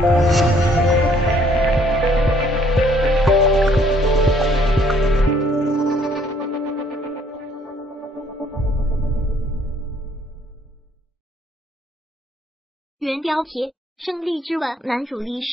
原标题：胜利之吻。男主力士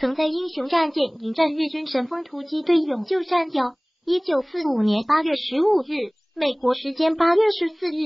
曾在英雄战舰迎战日军神风突击队，勇救战友。一九四五年八月十五日，美国时间八月十四日，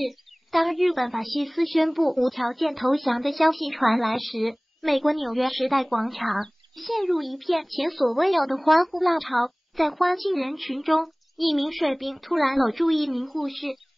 当日本法西斯宣布无条件投降的消息传来时，美国纽约时代广场陷入一片前所未有的欢呼浪潮。在欢庆人群中，一名水兵突然搂住一名护士，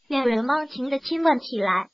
两人忘情的亲吻起来。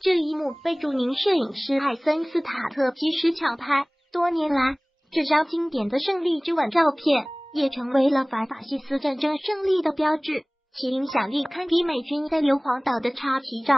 这一幕被著名摄影师海森斯塔特及时抢拍。多年来，这张经典的胜利之吻照片也成为了反法西斯战争胜利的标志，其影响力堪比美军在硫磺岛的插旗照。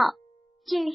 近日，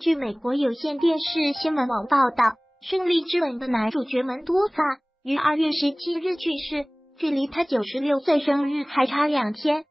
据美国有线电视新闻网报道，胜利之吻的男主角门多萨于二月十七日去世，距离他九十六岁生日还差两天。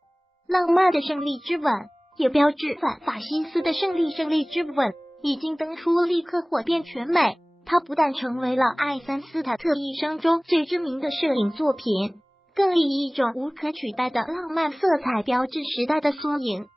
浪漫的胜利之吻。也标志反法西斯的胜利。胜利之吻已经登出，立刻火遍全美。它不但成为了艾森斯塔特一生中最知名的摄影作品，更以一种无可取代的浪漫色彩标志时代的缩影。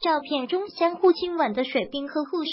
照片中相互亲吻的水兵和护士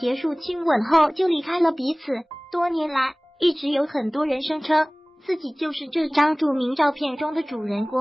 结束亲吻后就离开了彼此。多年来，一直有很多人声称自己就是这张著名照片中的主人公。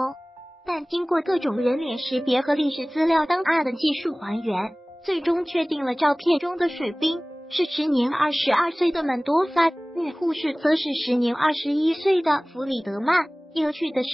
但经过各种人脸识别和历史资料档案的技术还原，最终确定了照片中的水兵是时年二十二岁的门多萨，女护士则是时年二十一岁的弗里德曼。有趣的是，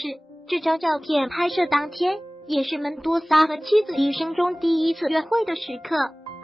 这张照片拍摄当天也是门多萨和妻子一生中第一次约会的时刻，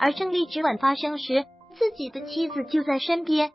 而胜利之吻发生时，自己的妻子就在身边。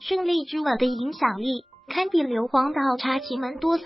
胜利之吻的影响力堪比硫磺岛查奇门多萨。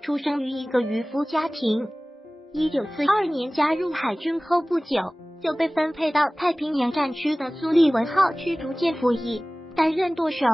出生于一个渔夫家庭，一九四二年加入海军后不久就被分配到太平洋战区的苏利文号驱逐舰服役，担任舵手。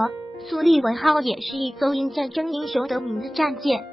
苏利文号也是一艘因战争英雄得名的战舰。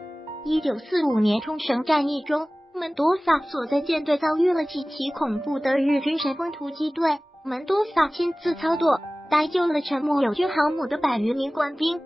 一九四五年冲绳战役中，门多萨所在舰队遭遇了极其恐怖的日军神风突击队，门多萨亲自操作，搭救了沉没友军航母的百余名官兵。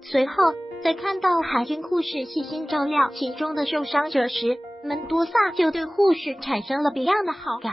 随后。在看到海军护士细心照料其中的受伤者时，门多萨就对护士产生了别样的好感。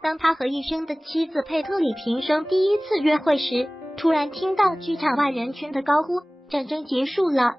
当他和医生的妻子佩特里平生第一次约会时，突然听到剧场外人群的高呼：“战争结束了，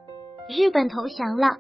日本投降了！”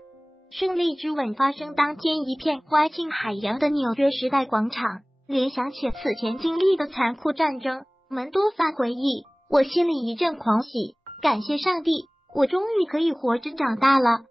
胜利之吻发生当天，一片欢庆海洋的纽约时代广场，联想起此前经历的残酷战争，门多萨回忆：“我心里一阵狂喜，感谢上帝。”我终于可以活着长大了，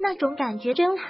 那种感觉真好。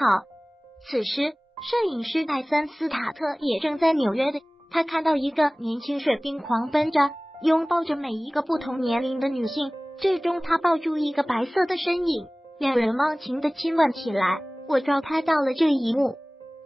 此时，摄影师戴森斯塔特也正在纽约的。他看到一个年轻水兵狂奔着，拥抱着每一个不同年龄的女性，最终他抱住一个白色的身影，两人忘情的亲吻起来。我照拍到了这一幕。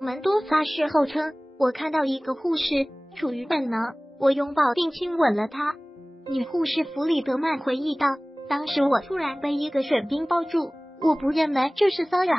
门多萨事后称：“我看到一个护士处于本能，我拥抱并亲吻了她。”女护士弗里德曼回忆道。当时我突然被一个水兵抱住，我不认为这是骚扰，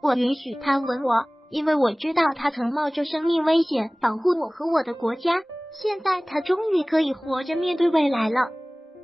我允许他吻我，因为我知道他曾冒着生命危险保护我和我的国家。现在他终于可以活着面对未来了。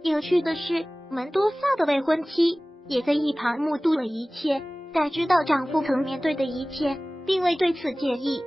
有趣的是，门多萨的未婚妻也在一旁目睹了一切，但知道丈夫曾面对的一切，并未对此介意。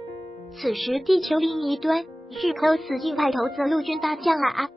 此时，地球另一端，日寇死境外投资陆军大将啊，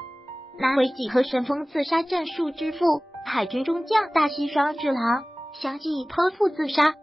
拿维几和神风自杀战术之父。海军中将大西双治郎相继剖腹自杀。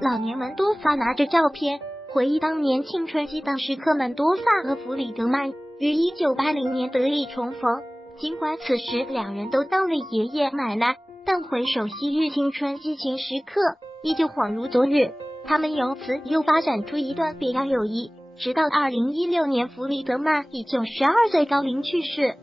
老年门多萨拿着照片回忆当年青春期的时刻。门多萨和弗里德曼于一九八零年得以重逢，尽管此时两人都当了爷爷奶奶，但回首昔日青春激情时刻，依旧恍如昨日。他们由此又发展出一段别样友谊，直到二零一六年，弗里德曼以九十二岁高龄去世。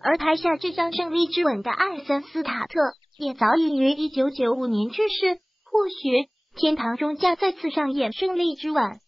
而拍下这张胜利之吻的艾森斯塔特也早已于一九九五年去世。或许天堂中将再次上演胜利之吻。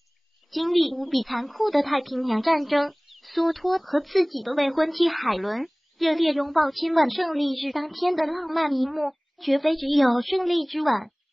经历无比残酷的太平洋战争，苏托和自己的未婚妻海伦热烈拥抱亲吻，胜利日当天的浪漫一幕，绝非只有胜利之吻。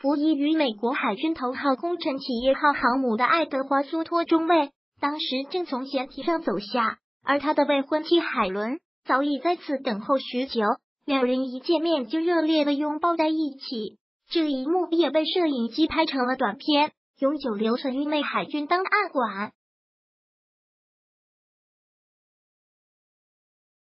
服役于美国海军头号工程企业号航母的爱德华苏托中尉，当时正从舷梯上走下，而他的未婚妻海伦。早已在此等候许久，两人一见面就热烈的拥抱在一起。这一幕也被摄影机拍成了短片，永久留存于美海军档案馆。